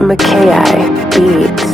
Mackay Beats.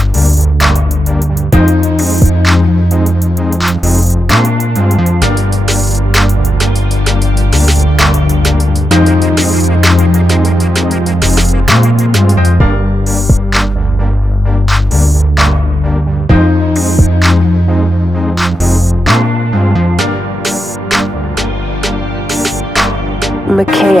Mackay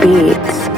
Beats.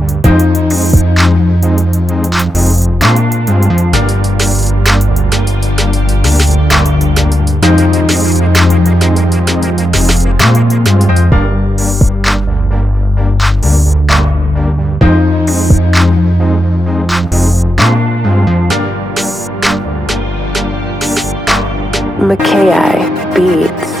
Mckay Beats.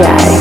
Yeah.